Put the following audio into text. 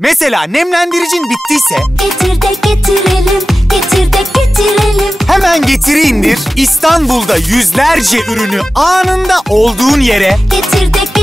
Mesela nemlendiricin bittiyse Getir de getirelim, getir de getirelim. hemen getiri indir. İstanbul'da yüzlerce ürünü anında olduğun yere Getir de getirelim.